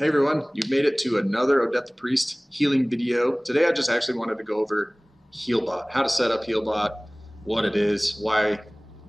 Hey everyone, you've made it to another Odett the Priest healing video. Today I just actually wanted to go over HealBot, how to set up HealBot, what it is, why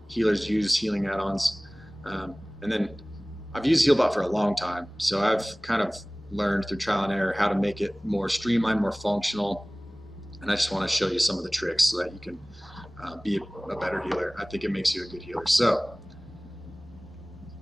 healers use healing add-ons, um, and then I've used HealBot for a long time, so I've kind of learned through trial and error how to make it more streamlined, more functional, and I just want to show you some of the tricks so that you can uh, be a better healer. I think it makes you a good healer. So,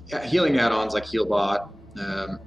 yeah, healing add-ons like HealBot, um,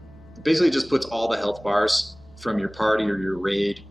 basically just puts all the health bars from your party or your raid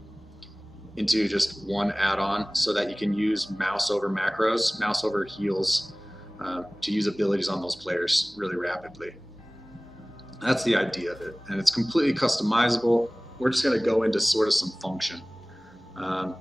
into just one add-on so that you can use mouse over macros, mouse over heals uh, to use abilities on those players really rapidly. That's the idea of it, and it's completely customizable. We're just going to go into sort of some function. Um,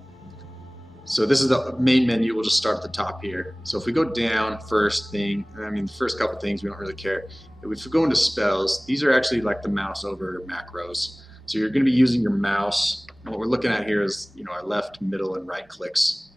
so this is the main menu. We'll just start at the top here. So if we go down first thing, I mean the first couple things we don't really care. If we go into spells, these are actually like the mouse over macros. So you're going to be using your mouse. And what we're looking at here is you know our left, middle, and right clicks.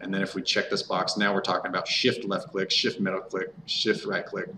And then if we check this box, now we're talking about shift left click, shift middle click, shift right click,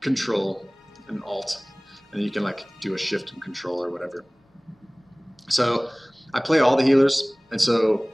control, and alt. And you can like do a shift and control or whatever. So I play all the healers, and so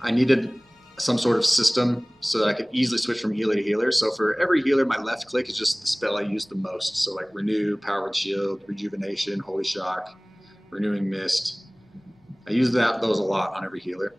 I needed some sort of system so that I could easily switch from healer to healer. So for every healer, my left click is just the spell I use the most. So like Renew, Power Word Shield, Rejuvenation, Holy Shock, Renewing Mist. I use that those a lot on every healer.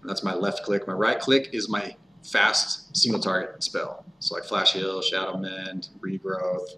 And that's my left click. My right click is my fast single target spell. So like Flash Heal, Shadow Mend, Regrowth,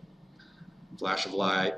Flash of Light.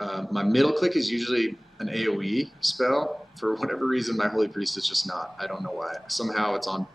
Uh, my middle click is usually an AoE spell. For whatever reason, my Holy Priest is just not. I don't know why. Somehow it's on,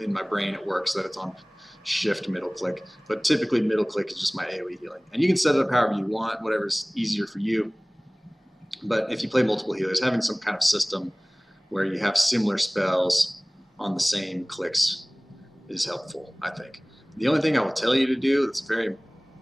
in my brain it works that it's on shift middle click. But typically middle click is just my AoE healing. And you can set it up however you want, whatever's easier for you. But if you play multiple healers, having some kind of system where you have similar spells on the same clicks is helpful, I think. The only thing I will tell you to do that's very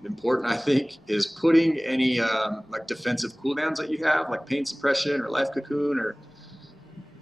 important, I think, is putting any um, like defensive cooldowns that you have, like pain suppression or life cocoon or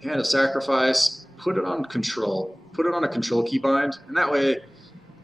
hand of sacrifice. Put it on control. Put it on a control keybind, and that way,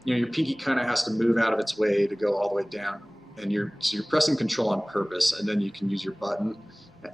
you know, your pinky kind of has to move out of its way to go all the way down, and you're so you're pressing control on purpose, and then you can use your button.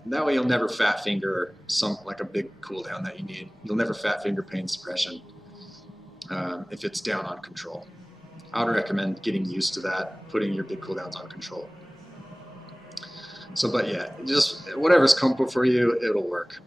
That way, you'll never fat finger some like a big cooldown that you need. You'll never fat finger pain suppression um, if it's down on control. I would recommend getting used to that, putting your big cooldowns on control. So, but yeah, just whatever's comfortable for you, it'll work.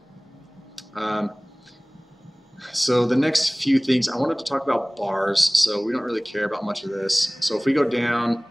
Um, so the next few things, I wanted to talk about bars, so we don't really care about much of this. So if we go down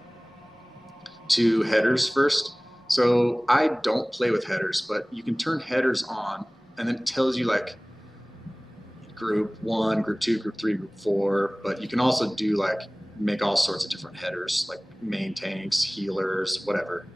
to headers first, so I don't play with headers, but you can turn headers on, and then it tells you like group one, group two, group three, group four, but you can also do like make all sorts of different headers, like main tanks, healers, whatever.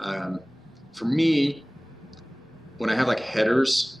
Um, for me, when I have like headers,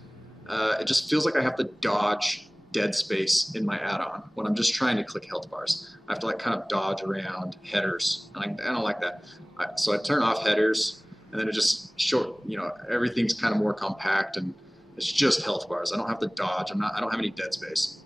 uh, it just feels like I have to dodge dead space in my add-on when I'm just trying to click health bars. I have to like kind of dodge around headers, and I, I don't like that. I, so I turn off headers, and then it just short, you know, everything's kind of more compact and it's just health bars. I don't have to dodge. I'm not. I don't have any dead space.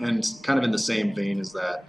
And kind of in the same vein as that,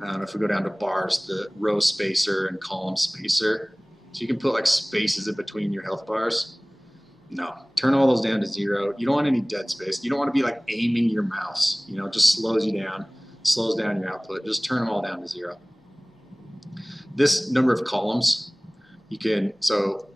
um, if we go down to bars, the row spacer and column spacer. So you can put like spaces in between your health bars. No, turn all those down to zero. You don't want any dead space. You don't want to be like aiming your mouse. You know, it just slows you down, slows down your output. Just turn them all down to zero. This number of columns, you can, so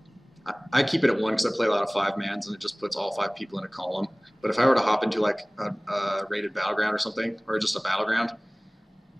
I, I keep it at one because I play a lot of five mans and it just puts all five people in a column. But if I were to hop into like a, a rated battleground or something, or just a battleground,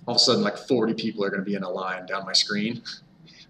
all of a sudden like 40 people are going to be in a line down my screen.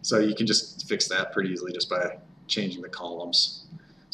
So you can just fix that pretty easily just by changing the columns.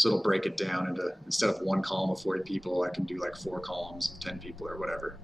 So it'll break it down into, instead of one column of 40 people, I can do like four columns of 10 people or whatever.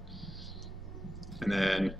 And then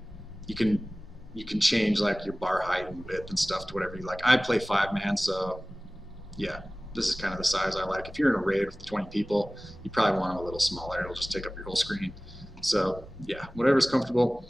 you can you can change like your bar height and width and stuff to whatever you like. I play five man, so yeah, this is kind of the size I like. If you're in a raid with 20 people, you probably want them a little smaller. It'll just take up your whole screen. So yeah, whatever's comfortable.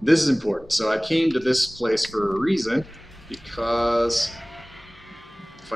This is important. So I came to this place for a reason because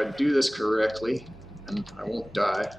if I do this correctly, and I won't die,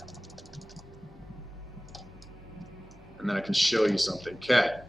and then I can show you something. Okay,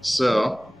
so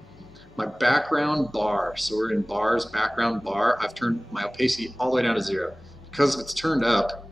my background bar, so we're in bars, background bar, I've turned my opacity all the way down to zero. because it's turned up,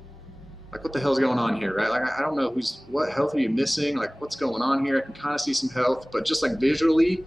like what the hell's going on here, right? Like I don't know who's what health are you missing, like what's going on here. I can kind of see some health, but just like visually,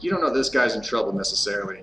you don't know this guy's in trouble necessarily.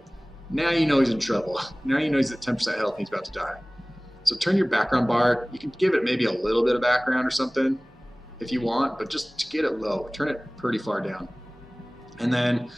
Now you know he's in trouble. Now you know he's at 10% health and he's about to die. So turn your background bar. You can give it maybe a little bit of background or something if you want, but just get it low, turn it pretty far down. And then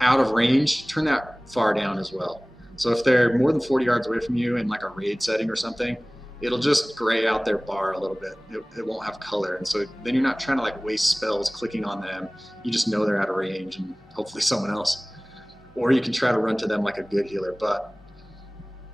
out of range, turn that far down as well. So if they're more than 40 yards away from you in like a raid setting or something, it'll just gray out their bar a little bit. It, it, won't have color. And so then you're not trying to like waste spells clicking on them. You just know they're out of range and hopefully someone else. Or you can try to run to them like a good healer, but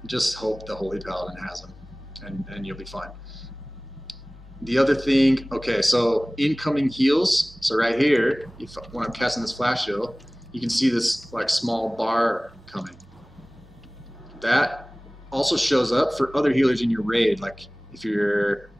just hope the Holy Paladin has them and, and you'll be fine. The other thing, okay, so incoming heals. So right here, if when I'm casting this flash heal, you can see this like small bar coming. That also shows up for other healers in your raid. Like if you're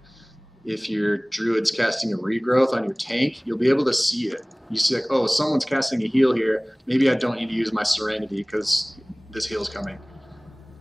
if your druid's casting a regrowth on your tank, you'll be able to see it. You see like, oh, someone's casting a heal here. Maybe I don't need to use my serenity because this heal's coming.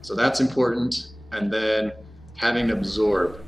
So that's important. And then having absorb.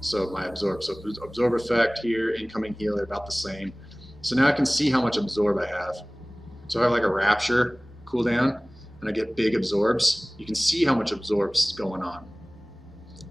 So my absorb, so absorb effect here, incoming heal, they're about the same. So now I can see how much absorb I have. So I have like a rapture cooldown, and I get big absorbs. You can see how much absorbs going on.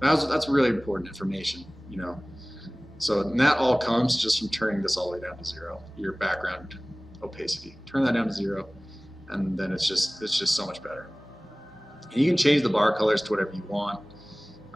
That's, that's really important information, you know. So that all comes just from turning this all the way down to zero, your background opacity. Turn that down to zero, and then it's just it's just so much better. And you can change the bar colors to whatever you want.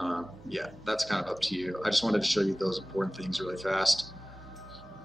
Um, yeah, that's kind of up to you. I just wanted to show you those important things really fast.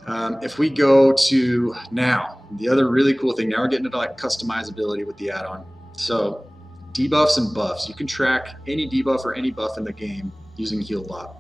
Um, if we go to now, the other really cool thing, now we're getting into like customizability with the add-on. So debuffs and buffs. You can track any debuff or any buff in the game using HealBot.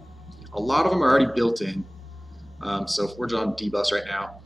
A lot of them are already built in. Um, so if we're on debuffs right now,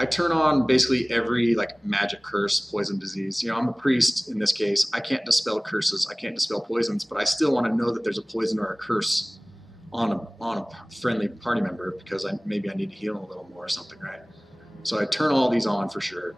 I turn on basically every like magic curse, poison disease. You know, I'm a priest in this case. I can't dispel curses. I can't dispel poisons, but I still want to know that there's a poison or a curse on a on a friendly party member because I maybe I need to heal a little more or something, right? So I turn all these on for sure.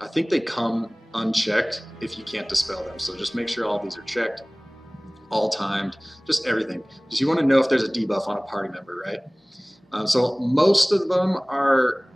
I think they come unchecked if you can't dispel them. So just make sure all these are checked, all timed, just everything. Just you want to know if there's a debuff on a party member, right? Um, so most of them are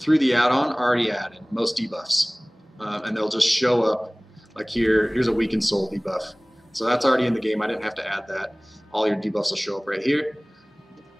through the add-on already added, most debuffs. Um, and they'll just show up, like here, here's a weakened soul debuff. So that's already in the game, I didn't have to add that. All your debuffs will show up right here.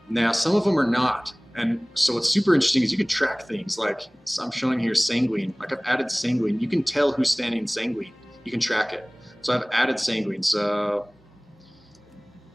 Now, some of them are not. And so what's super interesting is you can track things like, so I'm showing here Sanguine. Like I've added Sanguine. You can tell who's standing in Sanguine. You can track it. So I've added Sanguine. So,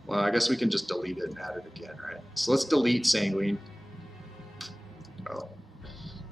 well, I guess we can just delete it and add it again, right? So let's delete Sanguine.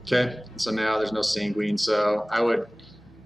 Okay, so now there's no sanguine, so I would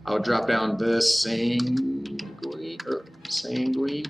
I would drop down this sanguine, or sanguine,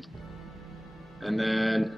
and then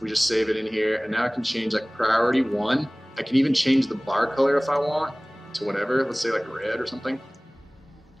we just save it in here, and now I can change like priority one. I can even change the bar color if I want to whatever, let's say like red or something.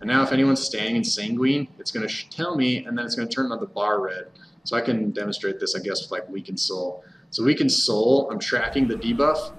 And now if anyone's standing in sanguine, it's going to tell me, and then it's going to turn on the bar red. So I can demonstrate this, I guess, with like weakened soul. So weakened soul, I'm tracking the debuff,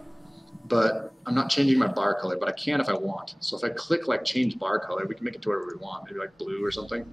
but I'm not changing my bar color, but I can if I want. So if I click like change bar color, we can make it to whatever we want, maybe like blue or something.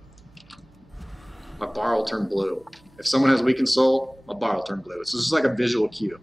My bar will turn blue. If someone has weakened soul, my bar will turn blue. So this is like a visual cue.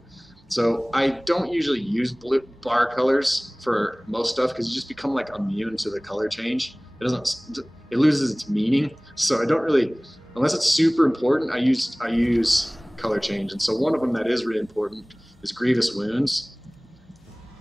So I don't usually use blue bar colors for most stuff because you just become like immune to the color change. It doesn't, it loses its meaning. So I don't really, unless it's super important, I use I use color change. And so one of them that is really important is grievous wounds.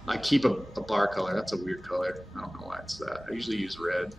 I keep a, a, bar color. That's a weird color. I don't know why it's that. I usually use red.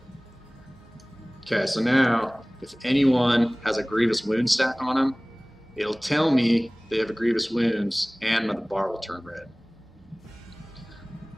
Okay, so now if anyone has a grievous wound stack on them, it'll tell me they have a grievous wounds and the bar will turn red.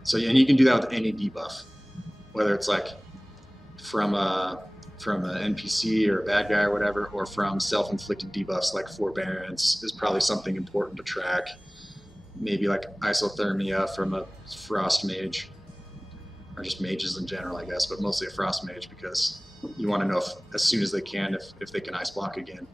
So and you can do that with any debuff, whether it's like from a from an NPC or a bad guy or whatever, or from self-inflicted debuffs like forbearance is probably something important to track maybe like hypothermia from a frost mage, or just mages in general, I guess, but mostly a frost mage because you want to know if, as soon as they can if, if they can ice block again.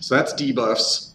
So that's debuffs.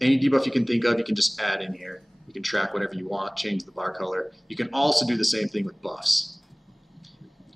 Any debuff you can think of, you can just add in here. You can track whatever you want, change the bar color. You can also do the same thing with buffs.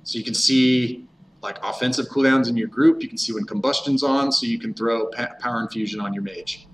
So you can see like offensive cooldowns in your group. You can see when combustion's on, so you can throw power infusion on your mage,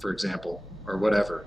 for example, or whatever.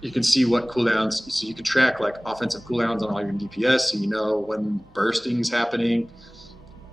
You can see what cooldowns, so you can track like offensive cooldowns on all your DPS, so you know when bursting's happening.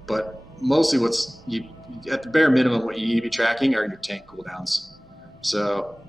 But mostly, what's you at the bare minimum, what you need to be tracking are your tank cooldowns. So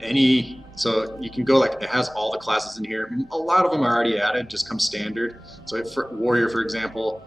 any so you can go like it has all the classes in here. A lot of them are already added, just come standard. So for warrior, for example,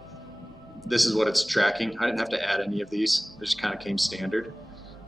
this is what it's tracking. I didn't have to add any of these. They just kind of came standard.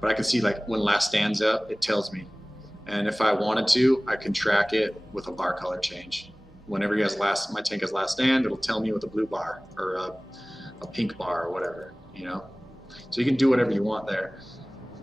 But I can see like when last stands up, it tells me. And if I wanted to, I can track it with a bar color change. Whenever he has last, my tank has last stand, it'll tell me with a blue bar or a, a pink bar or whatever, you know? So you can do whatever you want there.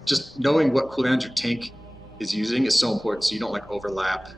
Just knowing what cooldowns your tank is using is so important so you don't like overlap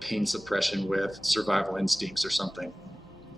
pain suppression with survival instincts or something.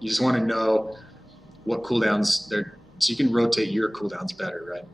You just want to know what cooldowns they're so you can rotate your cooldowns better, right?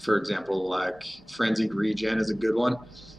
For example, like frenzied regen is a good one.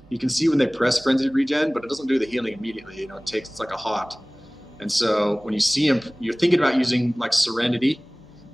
You can see when they press frenzied regen, but it doesn't do the healing immediately. You know, it takes it's like a hot. And so when you see him, you're thinking about using like Serenity,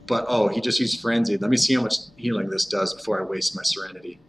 but oh, he just used frenzied. Let me see how much healing this does before I waste my Serenity.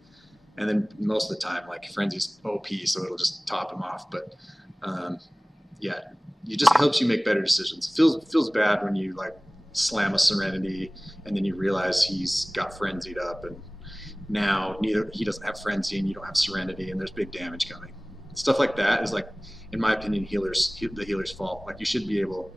And then most of the time, like frenzy's OP, so it'll just top him off. But um, yeah, it just helps you make better decisions. It feels feels bad when you like slam a Serenity, and then you realize he's got frenzied up, and now neither he doesn't have frenzy, and you don't have Serenity, and there's big damage coming. Stuff like that is like, in my opinion, healers the healer's fault. Like you should be able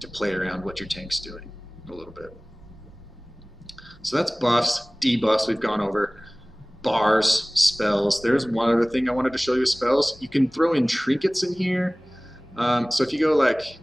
to play around what your tank's doing a little bit. So that's buffs, debuffs we've gone over. Bars, spells. There's one other thing I wanted to show you spells. You can throw in trinkets in here. Um, so if you go like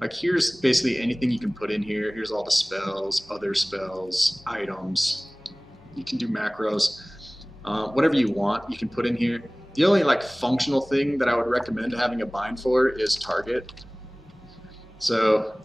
like here's basically anything you can put in here. Here's all the spells, other spells, items. You can do macros. Uh, whatever you want, you can put in here. The only like functional thing that I would recommend having a bind for is target. So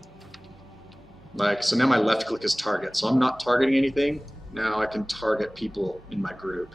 like, so now my left click is target. So I'm not targeting anything. Now I can target people in my group,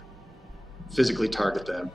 physically target them.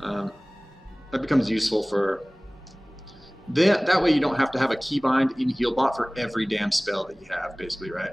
Um, that becomes useful for that, that way you don't have to have a keybind in Healbot for every damn spell that you have, basically, right?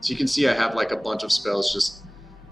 So you can see I have like a bunch of spells just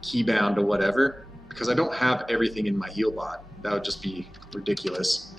keybound to whatever, because I don't have everything in my heal bot. That would just be ridiculous.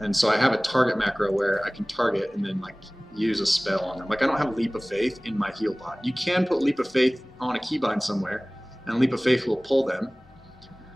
And so I have a target macro where I can target and then like use a spell on them. Like I don't have Leap of Faith in my heal bot. You can put Leap of Faith on a keybind somewhere, and Leap of Faith will pull them.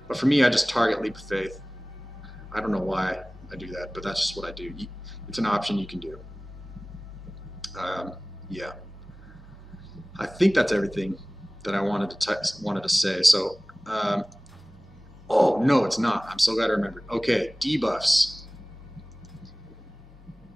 But for me, I just target Leap of Faith. I don't know why I do that, but that's just what I do. It's an option you can do. Um, yeah. I think that's everything that I wanted to text, wanted to say. So, um, oh no, it's not. I'm so glad I remembered. Okay, debuffs.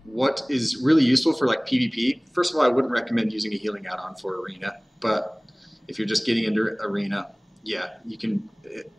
What is really useful for like PvP? First of all, I wouldn't recommend using a healing add-on for arena, but if you're just getting into arena, yeah, you can.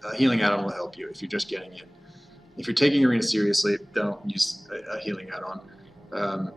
A healing add-on will help you if you're just getting in if you're taking arena seriously, don't use a, a healing add-on. Um,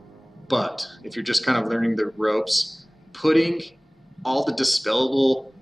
but if you're just kind of learning the ropes, putting all the dispellable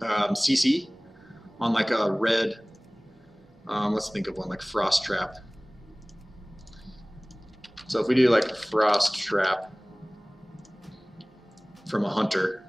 um, CC on like a red, um, let's think of one like Frost Trap. So if we do like Frost Trap from a hunter,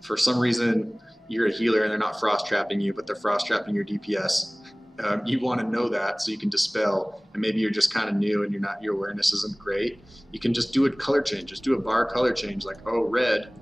for some reason you're a healer and they're not frost trapping you, but they're frost trapping your DPS um, you want to know that so you can dispel and maybe you're just kind of new and you're not your awareness isn't great you can just do a color change just do a bar color change like oh red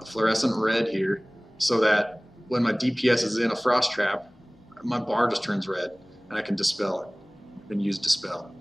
a fluorescent red here so that when my DPS is in a frost trap my bar just turns red and I can dispel it and use dispel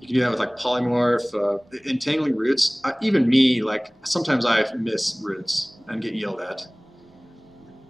you can do that with like polymorph uh, entangling roots uh, even me like sometimes I miss roots and get yelled at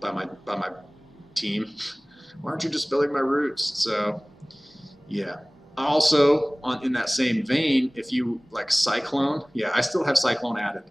by my by my team why aren't you dispelling my roots? So, yeah. Also, on in that same vein, if you like Cyclone, yeah, I still have Cyclone added.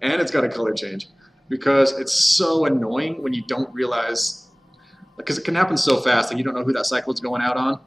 And it's got a color change because it's so annoying when you don't realize, because it can happen so fast that you don't know who that Cyclone's going out on,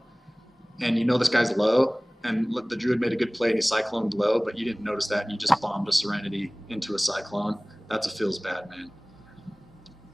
and you know this guy's low, and the Druid made a good play and he Cycloned low, but you didn't notice that and you just bombed a Serenity into a Cyclone. That's a feels bad, man.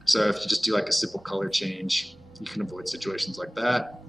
So if you just do like a simple color change, you can avoid situations like that.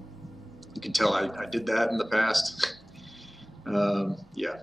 You can tell I, I did that in the past. um, yeah.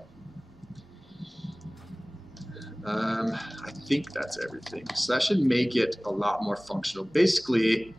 Um, I think that's everything. So that should make it a lot more functional. Basically,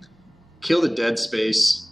kill the dead space,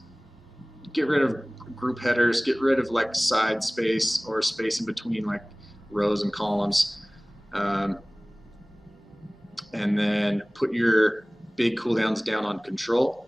get rid of group headers, get rid of like side space or space in between like rows and columns. Um, and then put your big cooldowns down on control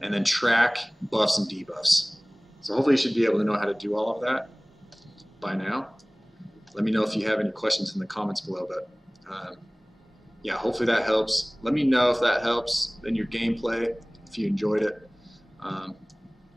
and then track buffs and debuffs. So hopefully you should be able to know how to do all of that by now. Let me know if you have any questions in the comments below, but um, yeah, hopefully that helps. Let me know if that helps in your gameplay, if you enjoyed it. Um,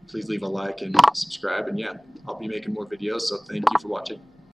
please leave a like and subscribe, and yeah, I'll be making more videos, so thank you for watching.